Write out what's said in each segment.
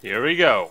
Here we go.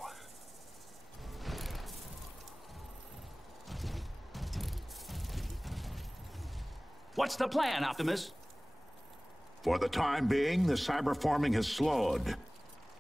What's the plan, Optimus? For the time being, the cyberforming has slowed.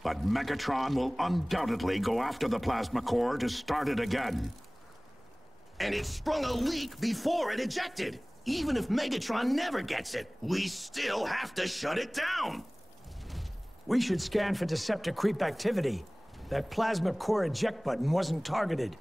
But Megatron will undoubtedly go after the plasma core to start it again. And it sprung a leak before it ejected. Even if Megatron never gets it, we still have to shut it down. We should scan for Deceptor creep activity. That plasma core eject button wasn't targeted.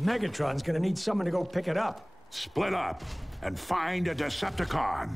Megatron's gonna need someone to go pick it up. Split up and find a Decepticon.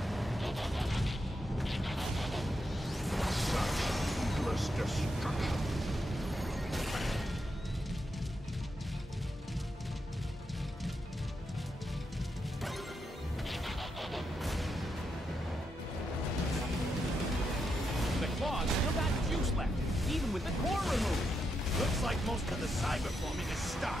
Like most of the cyberforming is stopped.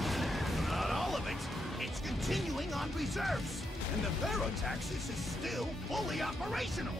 Not all of it. It's continuing on reserves. And the Verotaxis is still fully operational.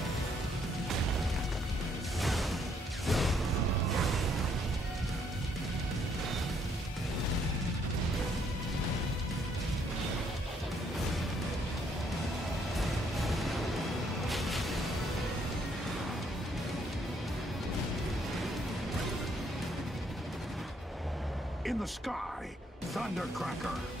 In the sky, Thundercracker.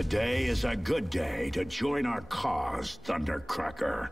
Today is a good day to join our cause, Thundercracker.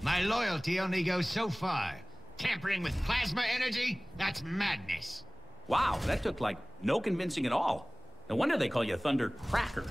My loyalty only goes so far. Tampering with plasma energy? That's madness. Wow, that took like no convincing at all. No wonder they call you Thundercracker.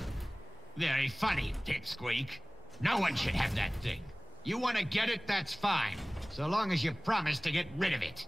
Very funny, Pipsqueak. No one should have that thing. You want to get it, that's fine. So long as you promise to get rid of it.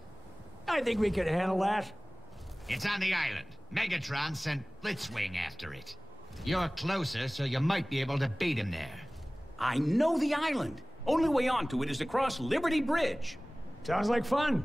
I think we can handle that. It's on the island. Megatron sent Blitzwing after it. You're closer, so you might be able to beat him there. I know the island. Only way onto it is across Liberty Bridge. Sounds like fun.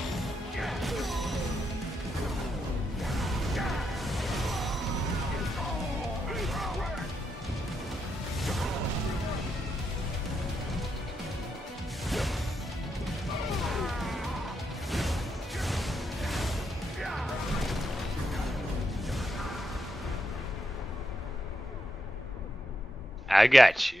I got you.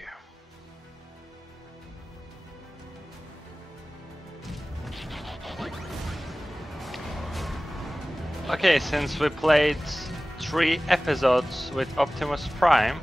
Okay, since we played three episodes with Optimus Prime,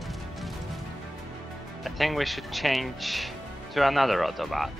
I think we should change to another Autobot.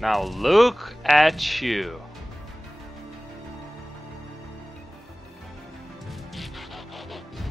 Now look at you.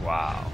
Wow.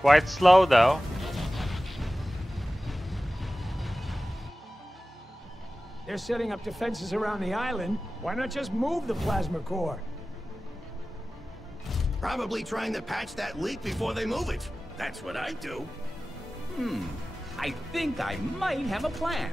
Quite slow though. They're setting up defenses around the island. Why not just move the plasma core? Probably trying to patch that leak before they move it. That's what I do. Hmm. I think I might have a plan.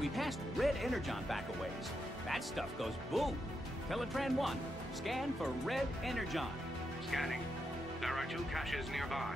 We passed Red Energon back a ways. That stuff goes boom. Teletraan 1, scan for Red Energon. Scanning. Are two caches nearby.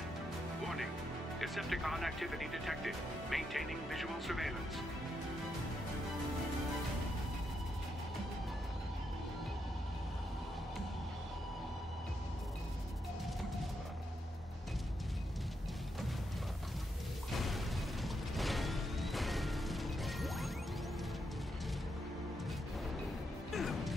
Warning. Decepticon activity detected. Maintaining visual surveillance.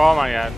Oh my god.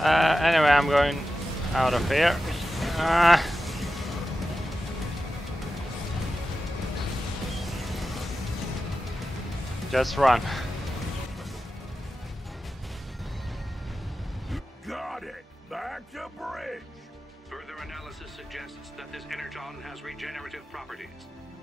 Uh, anyway, I'm going out of here. Uh, just run.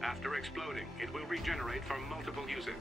After exploding, it will regenerate for multiple uses.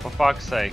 For fuck's sake.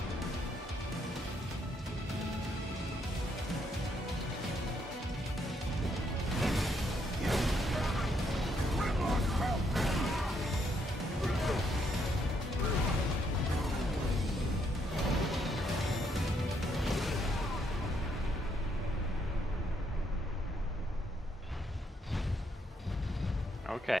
Okay.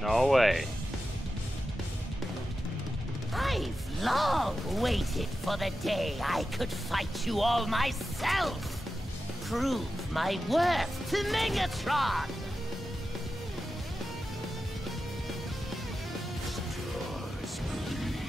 No way. Waited for the day I could fight you all myself. Prove my worth to Megatron. Just breathe.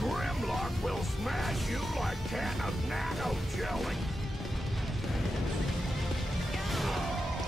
Grimlock will smash you like can of nano jelly.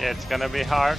It's gonna be hard.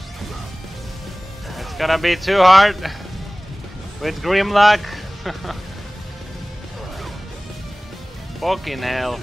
It's gonna be too hard with Grimlock. Fucking hell.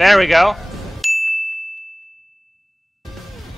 There we go.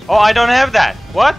Oh, I don't have that. What?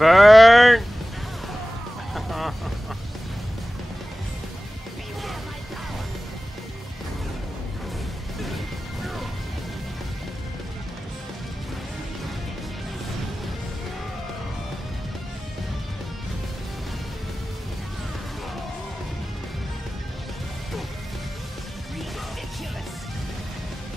Leave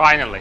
Finally.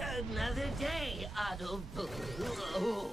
Another day, Otto. Oh.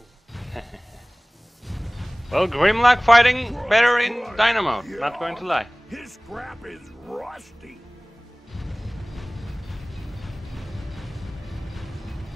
Well, Grimlock fighting better in dino mode. Not going to lie. His scrap is rusty.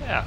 Yeah.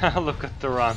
Look at the run.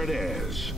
here it is.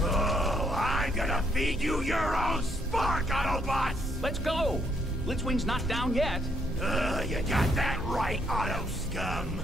Oh, I'm gonna feed you your own spark, Autobots! Let's go! Blitzwing's not down yet. Uh, you got that right, Auto Scum!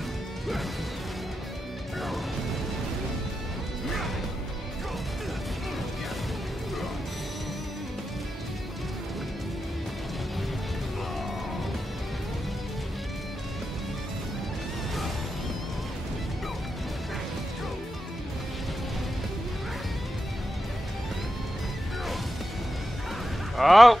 Oh!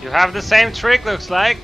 You have the same trick, looks like.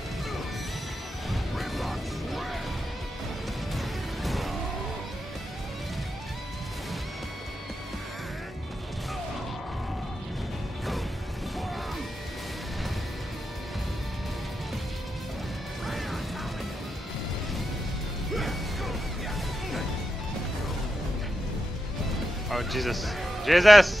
Jesus. Jesus!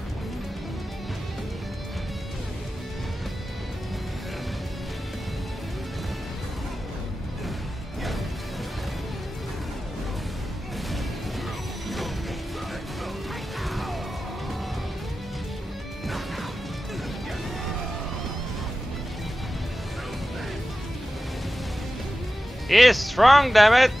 He's strong, damn it!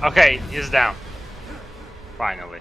Okay, he's down. Finally.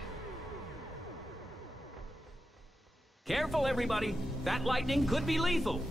Careful, everybody. That lightning could be lethal.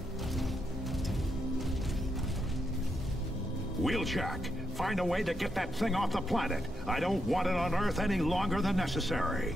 Wheeljack, find a way to get that thing off the planet. I don't want it on Earth any longer than necessary.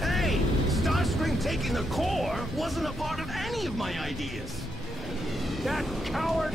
Hey! Starscream taking the core wasn't a part of any of my ideas! That coward